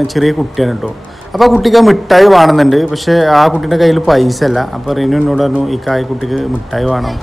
ചെറിയ കുട്ടിയാണ് കേട്ടോ. അപ്പോൾ ആ കുട്ടിക്ക് മിഠായി വേണമെന്നുണ്ട്. പക്ഷേ ആ കുട്ടീന്റെ കയ്യിൽ പൈസ അല്ല അപ്പോൾ റിനു എന്നോട് പറഞ്ഞു ഈ കായ് കുട്ടിക്ക് മിഠായി വേണം.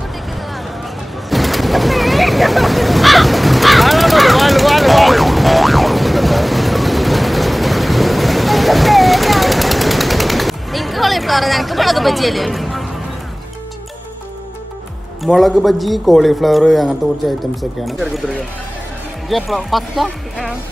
മുളക് ബജ്ജി കോളിഫ്ലവർ അങ്ങനത്തെ കുറച്ച് ഐറ്റംസ് ഒക്കെയാണ്.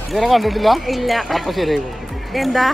ഇതുവരെ കണ്ടിട്ടില്ല? ഇല്ല. അപ്പൊ ശരിയായി എന്താ?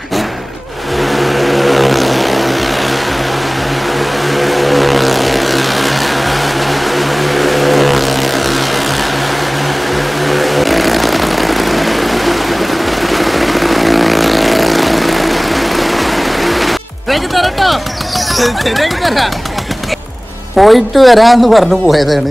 പോയിട്ട് വരാന്ന് പറഞ്ഞു പോയതാണ്.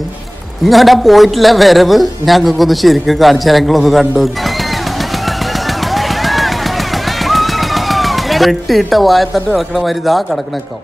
ഇങ്ങോട്ടാ പോയിട്ടില്ല വരവ്. ഞങ്ങൾക്കൊന്ന് ശരിക്കും കാണിച്ചു തരങ്ങളൊന്ന് കണ്ടു വെട്ടിയിട്ട വായത്തണ്ട് കിടക്കണ മാതിരി ഇതാ കിടക്കണേക്കാം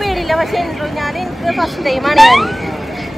പേടില്ല പക്ഷെ ഞാൻ എനിക്ക് ഫസ്റ്റ് ടൈമാണ്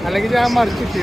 അല്ലെങ്കിൽ ഞാൻ മറിച്ചിട്ട്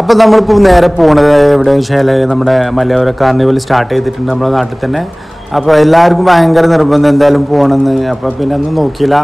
അപ്പം നമ്മളിപ്പോൾ നേരെ പോണത് എവിടെ വെച്ചാൽ നമ്മുടെ മലയോര കാർണിവൽ സ്റ്റാർട്ട് ചെയ്തിട്ടുണ്ട് നമ്മുടെ നാട്ടിൽ തന്നെ. അപ്പോൾ എല്ലാവർക്കും ഭയങ്കര നിർബന്ധം എന്തായാലും പോകണമെന്ന് അപ്പോൾ പിന്നെ ഒന്നും നോക്കിയില്ല.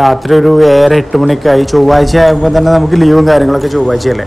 രാത്രി ഒരു ഏഴര എട്ട് മണിക്കായി ചൊവ്വാഴ്ച ആകുമ്പോൾ തന്നെ നമുക്ക് ലീവും കാര്യങ്ങളൊക്കെ ചൊവ്വാഴ്ചയല്ലേ.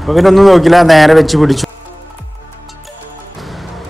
അപ്പോൾ പിന്നെ ഒന്നും നോക്കിയില്ല. നേരെ വെച്ച് പിടിച്ചു.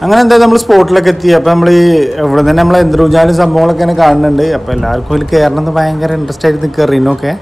അങ്ങനെ എന്തായാലും നമ്മൾ സ്പോട്ടിലൊക്കെ എത്തി. അപ്പോൾ നമ്മൾ ഈ ഇവിടെ തന്നെ നമ്മൾ എന്തൊരുചാലും സംഭവങ്ങളൊക്കെ ഇങ്ങനെ കാണുന്നുണ്ട്. അപ്പോൾ എല്ലാവർക്കും അതിൽ കയറണമെന്ന് ഭയങ്കര ഇൻട്രസ്റ്റ് ആയിട്ട് നിൽക്കുക റീനൊക്കെ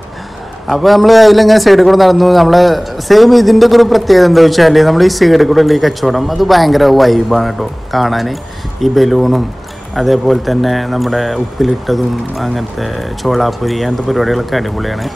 അപ്പോൾ നമ്മൾ അതിലിങ്ങനെ സൈഡിൽ കൂടെ നടന്നു. നമ്മൾ സെയിം ഇതിന്റെ ഒരു പ്രത്യേകത എന്താ വെച്ചാൽ നമ്മൾ ഈ സൈഡിൽ കൂടെ ഉള്ള ഈ കച്ചവടം അത് ഭയങ്കര വൈബാണ് കേട്ടോ കാണാൻ ഈ ബലൂണും അതേപോലെ തന്നെ നമ്മുടെ ഉപ്പിലിട്ടതും അങ്ങനത്തെ ചോളാപ്പുരി അങ്ങനത്തെ പരിപാടികളൊക്കെ അടിപൊളിയാണ്.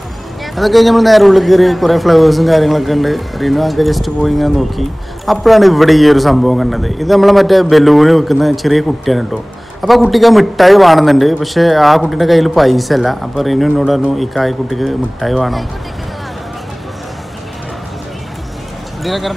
അതൊക്കെ കഴിഞ്ഞ് നമ്മൾ നേരെ ഉള്ളിൽ കയറി കുറേ ഫ്ലവേഴ്സും കാര്യങ്ങളൊക്കെ ഉണ്ട്. റിനു ഒക്കെ ജസ്റ്റ് പോയി ഇങ്ങനെ നോക്കി. അപ്പോഴാണ് ഇവിടെ ഈ ഒരു സംഭവം കണ്ടത്. ഇത് നമ്മളെ മറ്റേ ബലൂണ് വെക്കുന്ന ചെറിയ കുട്ടിയാണ് കേട്ടോ അപ്പോൾ ആ കുട്ടിക്ക് മിഠായി വേണമെന്നുണ്ട്. പക്ഷേ ആ കുട്ടീന്റെ കയ്യിൽ പൈസ അല്ല അപ്പോൾ റിനു എന്നോട് പറഞ്ഞു ഈ കായ് കുട്ടിക്ക് മിഠായി വേണം.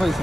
പൈസ?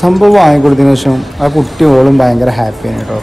സംഭവം വാങ്ങിക്കൊടുത്തതിന് ശേഷം ആ കുട്ടി ഓളും ഭയങ്കര ഹാപ്പിയാണ് കേട്ടോ.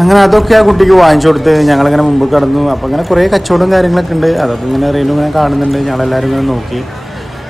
അങ്ങനെ അതൊക്കെ ആ കുട്ടിക്ക് വാങ്ങിച്ചു കൊടുത്ത് ഞങ്ങളിങ്ങനെ മുമ്പ് കടന്നു. അപ്പോൾ അങ്ങനെ കുറേ കച്ചവടം കാര്യങ്ങളൊക്കെ ഉണ്ട്. അതൊക്കെ ഇങ്ങനെ റീനു ഇങ്ങനെ കാണുന്നുണ്ട്. ഞങ്ങളെല്ലാവരും ഇങ്ങനെ നോക്കി.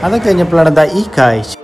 അതൊക്കെ കഴിഞ്ഞപ്പോഴാണ് എന്താ ഈ കാഴ്ച.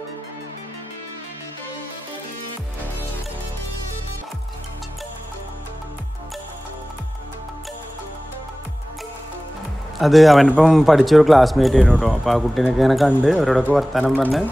അത് അവനിപ്പം പഠിച്ചൊരു ക്ലാസ്മേറ്റ് ആയിരുന്നു കേട്ടോ. അപ്പോൾ ആ കുട്ടീനൊക്കെ ഇങ്ങനെ കണ്ട് അവരോടൊക്കെ വർത്തമാനം പറഞ്ഞ്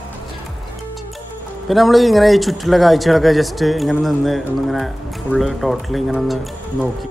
പിന്നെ നമ്മൾ ഇങ്ങനെ ഈ ചുറ്റുള്ള കാഴ്ചകളൊക്കെ ജസ്റ്റ് ഇങ്ങനെ നിന്ന് ഒന്നിങ്ങനെ ഫുള്ള് ടോട്ടലി ഇങ്ങനെ ഒന്ന് നോക്കി.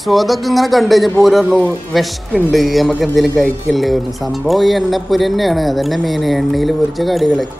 സോ അതൊക്കെ ഇങ്ങനെ കണ്ടു കഴിഞ്ഞപ്പോൾ ഒരു പറഞ്ഞു വിശക്കുണ്ട് നമുക്ക് എന്തെങ്കിലും കഴിക്കല്ലേ? പറഞ്ഞു. സംഭവം ഈ എണ്ണപ്പൊരി തന്നെയാണ്. അതന്നെ മെയിൻ എണ്ണയിൽ പൊരിച്ച കടികളൊക്കെ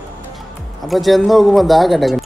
അപ്പോൾ ചെന്ന് നോക്കുമ്പോൾ ദാ കിടക്കണം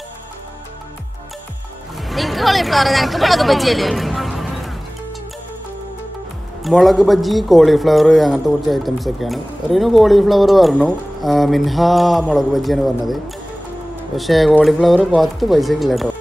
മുളക് ബജ്ജി കോളിഫ്ലവർ അങ്ങനത്തെ കുറച്ച് ഐറ്റംസ് ഒക്കെയാണ്. റീനു കോളിഫ്ലവർ പറഞ്ഞു മിൻഹ മുളക് ബജ്ജിയാണ് പറഞ്ഞത്. പക്ഷേ കോളിഫ്ലവർ പത്ത് പൈസക്കില്ല കേട്ടോ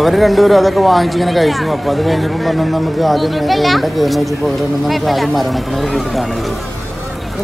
അവർ രണ്ടുപേരും അതൊക്കെ വാങ്ങിച്ചിങ്ങനെ കഴിച്ചു. അപ്പോൾ അത് കഴിഞ്ഞപ്പോൾ പറഞ്ഞു നമുക്ക് ആദ്യം എവിടെ കയറുന്ന വെച്ചപ്പോൾ പറഞ്ഞു നമുക്ക് ആദ്യം മരണക്കിണർ കാണുന്നത്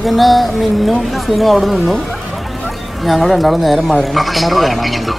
പിന്നെ മിന്നും സിനും അവിടെ നിന്നു. ഞങ്ങൾ രണ്ടാളും നേരെ മരണക്കിണർ കാണാൻ വേണ്ടി.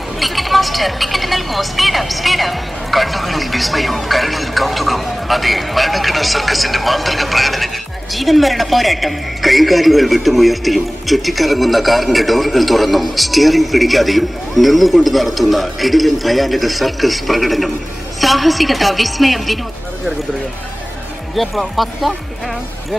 കണ്ണുകളിൽ വിസ്മയവും കരളിൽ കൗതുകം അതെ മരണക്കിണർ സർക്കസിന്റെ മാന്ത്രിക പ്രകടനങ്ങൾ. ജീവൻ മരണ പോരാട്ടം. കൈകാലുകൾ വിട്ടുമുയർത്തിയും ചുറ്റിക്കറങ്ങുന്ന കാറിന്റെ ഡോറുകൾ തുറന്നും സ്റ്റിയറിംഗ് പിടിക്കാതെയും നിന്നുകൊണ്ട് നടത്തുന്ന കിടിലൻ ഭയാനക സർക്കസ് പ്രകടനം. സാഹസികത വിസ്മയം വിനോദം.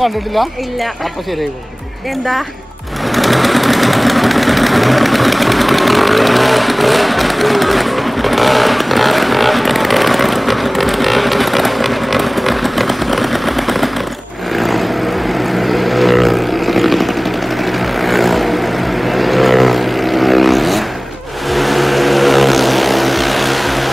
കണ്ടിട്ടില്ല? ഇല്ല. അപ്പൊ ശരിയായി എന്താ?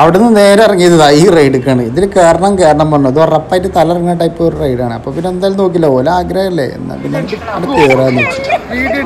അവിടെ നിന്ന് നേരെ ഇറങ്ങിയത് ഈ റൈഡിക്കാണ്. ഇതിൽ കയറണം കയറണം പറഞ്ഞു. അത് ഉറപ്പായിട്ട് തല ഇറങ്ങുന്ന ടൈപ്പ് ഒരു റൈഡാണ്. അപ്പോൾ പിന്നെ എന്തായാലും നോക്കില്ല. ഓല ആഗ്രഹമല്ലേ? എന്നാ പിന്നെ അവിടെ കയറാന്ന് വെച്ചു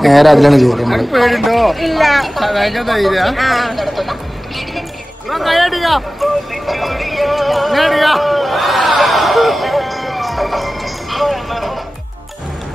നേരെ അതിലാണ് കയറി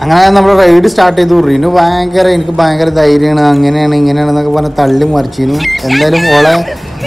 അങ്ങനെ നമ്മൾ റൈഡ് സ്റ്റാർട്ട് ചെയ്തു. റിനു ഭയങ്കര എനിക്ക് ഭയങ്കര ധൈര്യമാണ്. അങ്ങനെയാണ് ഇങ്ങനെയാണ് എന്നൊക്കെ പറഞ്ഞ് തള്ളി മറിച്ചിരുന്നു. എന്തായാലും ഓളെ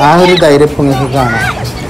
ആ ഒരു ധൈര്യം ഇപ്പം നിങ്ങൾക്ക് കാണാം.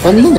ഒന്നും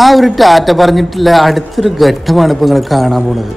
ആ ഒരു ടാറ്റ പറഞ്ഞിട്ടില്ല അടുത്തൊരു ഘട്ടമാണ് ഇപ്പോൾ നിങ്ങൾ കാണാൻ പോണത്.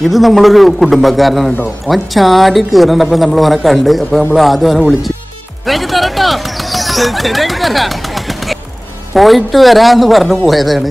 ഇത് നമ്മളൊരു കുടുംബക്കാരനാണ് കേട്ടോ അവൻ ചാടി കയറണ്ടപ്പോൾ നമ്മൾ അവനെ കണ്ട് അപ്പോൾ നമ്മൾ ആദ്യം അവനെ വിളിച്ച്. പോയിട്ട് വരാന്ന് പറഞ്ഞു പോയതാണ്.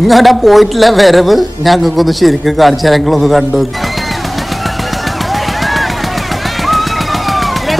ഇങ്ങോട്ടാ പോയിട്ടില്ല വരവ് ഞങ്ങൾക്കൊന്ന് ശരിക്കും കാണിച്ചാൽ ഞങ്ങളൊന്ന് കണ്ടു.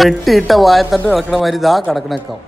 വെട്ടിയിട്ട വായത്തണ്ട് കിടക്കണ മാതിരി ഇതാ കിടക്കണേക്കാം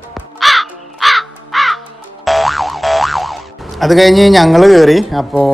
അത് കഴിഞ്ഞ് ഞങ്ങൾ കയറി അപ്പോൾ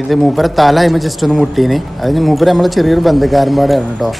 ഇത് മൂപ്പര തല അതിമ്പോൾ ജസ്റ്റ് ഒന്ന് മുട്ടീന്. അത് കഴിഞ്ഞ് മൂപ്പര നമ്മളെ ചെറിയൊരു ബന്ധുക്കാരൻ പാടെയാണ് കേട്ടോ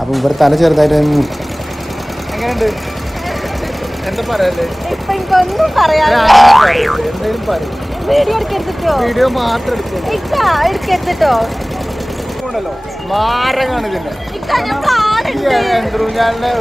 അപ്പോൾ മൂപ്പര തല ചെറുതായിട്ട് വീഡിയോ മാത്രം മാരകാണ് ഇതിന്റെ.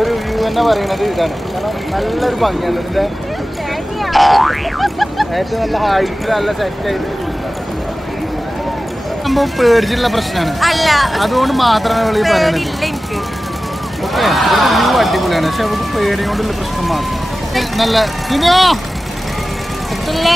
ഒരു വ്യൂ തന്നെ പറയുന്നത് ഇതാണ്. കാരണം നല്ലൊരു ഭംഗിയാണ്. ഇതിന്റെ ഏറ്റവും നല്ല ഹൈറ്റ് നല്ല സെറ്റ് ആയിട്ട്. സംഭവം പേടിച്ചിട്ടുള്ള പ്രശ്നമാണ് അതുകൊണ്ട് മാത്രമാണ് വിളി പറയുന്നത്. ഓക്കെ വ്യൂ അടിപൊളിയാണ്. പക്ഷെ നമുക്ക് പേടി കൊണ്ടുള്ള പ്രശ്നം മാത്രം. നല്ല സിനിമ എത്തല്ല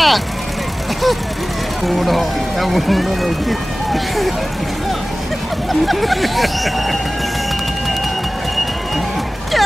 ഊണോ? ഞാൻ ഊണോ നോക്കി.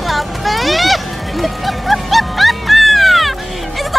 റബ്ബേ.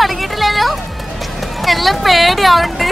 തുടങ്ങിയിട്ടില്ലല്ലോ. എല്ലാം പേടിയാവുണ്ട്.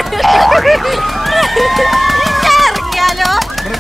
ഇറങ്ങിയാലോ? ഇവിടെ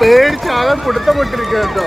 പേടിച്ചാകെ പിടുത്തം കേട്ടോ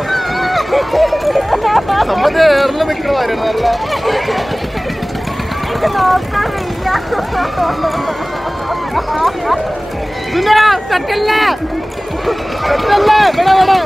സംബന്ധം ഏറിൽ നിൽക്കണ കാര്യം നല്ല സുന്ദരാ? ഇവിടെ, ഇവിടെ,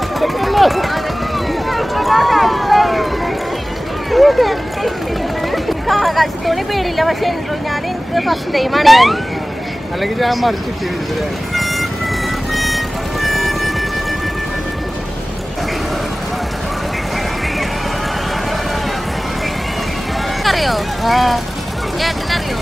പേടിയില്ല പക്ഷെ ഞാൻ എനിക്ക് ഫസ്റ്റ് ടൈമാണ് അല്ലെങ്കിൽ ഞാൻ മറിച്ചിട്ട് അറിയോ ചേട്ടനറിയോ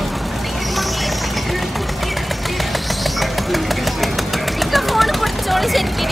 ഇക്ക ഫോണ് പൊടിച്ചോളി ശരിക്കും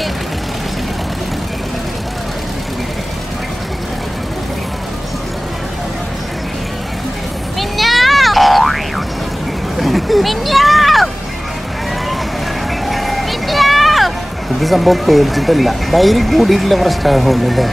ഇത് സംഭവം പേടിച്ചിട്ടല്ല. ധൈര്യം കൂടിയിട്ടില്ല പ്രശ്നമാണ്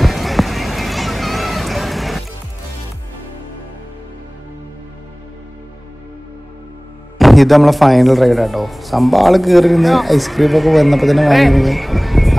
ഇത് നമ്മളെ ഫൈനൽ റൈഡ് ആട്ടോ. സംഭവം നിന്ന് ഐസ്ക്രീം ഒക്കെ വന്നപ്പോൾ തന്നെ വാങ്ങിയത്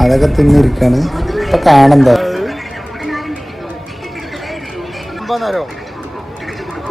അതൊക്കെ തിന്നിരിക്കാണ്. ഇപ്പൊ കാണണ്ട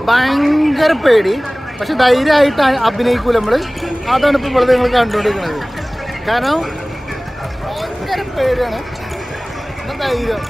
ഭയങ്കര പേടി. പക്ഷെ ധൈര്യമായിട്ട് അഭിനയിക്കൂല നമ്മൾ. അതാണ് ഇപ്പൊ ഇവിടെ നിങ്ങൾ കണ്ടുകൊണ്ടിരിക്കുന്നത്. കാരണം ഭയങ്കര പേടിയാണ്. ധൈര്യം?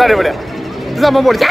ഇതാണ് ഇവിടെ. ഇത് സംഭവം പൊളിച്ച.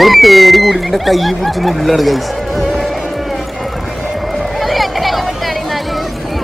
ഒരു പേടി കൂടിയിട്ട് കൈ പിടിച്ച് നുള്ളാണ് കൈസ്.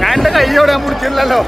ഞാൻ എന്റെ കൈയോടെ ഞാൻ പിടിച്ചില്ലല്ലോ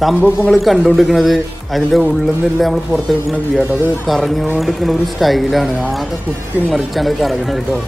സംഭവം നിങ്ങൾ കണ്ടുകൊണ്ടിരിക്കുന്നത് അതിന്റെ ഉള്ളിൽ നിന്നില്ല നമ്മൾ പുറത്ത് വെക്കുന്ന വ്യൂ കേട്ടോ അത് കറങ്ങിക്കൊണ്ടിരിക്കുന്ന ഒരു സ്റ്റൈലാണ്. ആകെ കുത്തി മറിച്ചാണ് അത് കറങ്ങുന്നത് കേട്ടോ.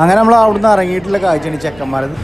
അങ്ങനെ നമ്മൾ അവിടുന്ന് ഇറങ്ങിയിട്ടുള്ള കാഴ്ചയാണ് ചെക്കന്മാരത്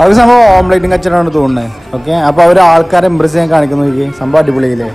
അവർ സംഭവം ഓംലേറ്റും കച്ചവടമാണ് തോന്നുന്നത്. ഓക്കെ അപ്പോൾ അവർ ആൾക്കാരെ ഇമ്പ്രസ് ചെയ്യാൻ കാണിക്കുന്നു നോക്കി സംഭവം അടിപൊളിയില്ലേ?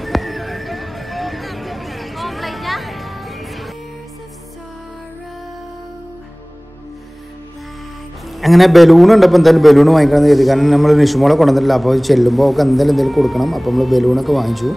അങ്ങനെ ബലൂൺ ഉണ്ടപ്പോൾ എന്തായാലും ബലൂൺ വാങ്ങിക്കണം കരുതി. കാരണം നമ്മൾ നിഷുമോളെ കൊണ്ടുവന്നിട്ടില്ല. അപ്പോൾ ചെല്ലുമ്പോൾ ഒക്കെ എന്തായാലും എന്തെങ്കിലും കൊടുക്കണം. അപ്പോൾ നമ്മൾ ബലൂണൊക്കെ വാങ്ങിച്ചു.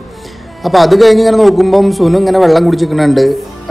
അപ്പോൾ അത് കഴിഞ്ഞ് ഇങ്ങനെ നോക്കുമ്പം സുനു ഇങ്ങനെ വെള്ളം കുടിച്ചിരിക്കുന്നുണ്ട്.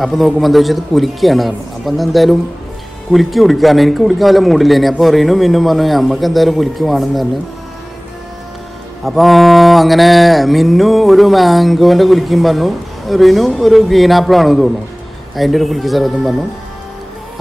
അപ്പോൾ നോക്കുമ്പോൾ എന്താ വെച്ചാൽ കുലിക്കുകയാണ് കാരണം അപ്പോൾ എന്താ എന്തായാലും കുലുക്കി കുടിക്കാണ് എനിക്ക് കുടിക്കാൻ വല്ല മൂടില്ല ഇനി. അപ്പോൾ റീനും മിന്നും പറഞ്ഞു നമുക്ക് എന്തായാലും കുലുക്കി വേണമെന്ന് പറഞ്ഞു. അപ്പോൾ അങ്ങനെ മിന്നു ഒരു മാംഗോന്റെ കുലുക്കിയും പറഞ്ഞു. റീനു ഒരു ഗ്രീൻ ആപ്പിളാണെന്ന് തോന്നുന്നു. അതിന്റെ ഒരു കുലുക്കി സർവത്തും പറഞ്ഞു.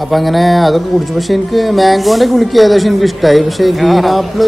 അപ്പം അങ്ങനെ അതൊക്കെ കുടിച്ചു. പക്ഷേ എനിക്ക് മാംഗോന്റെ കുളിക്ക് ഏകദേശം എനിക്ക് ഇഷ്ടമായി പക്ഷേ ഗ്രീൻ ആപ്പിൾ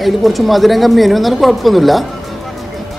അതിൽ കുറച്ച് മധുരം കമ്മിയാണ് എന്നാലും കുഴപ്പമൊന്നുമില്ല.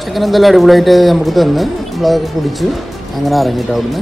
ചിക്കൻ എന്തായാലും അടിപൊളിയായിട്ട് നമുക്ക് തന്ന് നമ്മളതൊക്കെ കുടിച്ച് അങ്ങനെ ഇറങ്ങിയിട്ട് അവിടുന്ന്.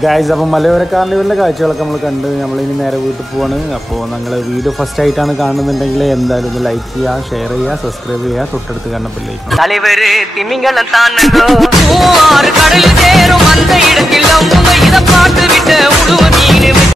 ഗായ്സ് അപ്പോൾ മലയോര കാർണിവലിന്റെ കാഴ്ചകളൊക്കെ നമ്മൾ കണ്ട് നമ്മളിനി നേരെ വീട്ടിൽ പോവാണ്. അപ്പോൾ നിങ്ങൾ വീഡിയോ ഫസ്റ്റ് ആയിട്ടാണ് കാണുന്നുണ്ടെങ്കിൽ എന്തായാലും ഒന്ന് ലൈക്ക് ചെയ്യുക ഷെയർ ചെയ്യുക സബ്സ്ക്രൈബ് ചെയ്യുക. തൊട്ടടുത്ത് കണ്ടപ്പോഴേക്കും കടൽ ചേരും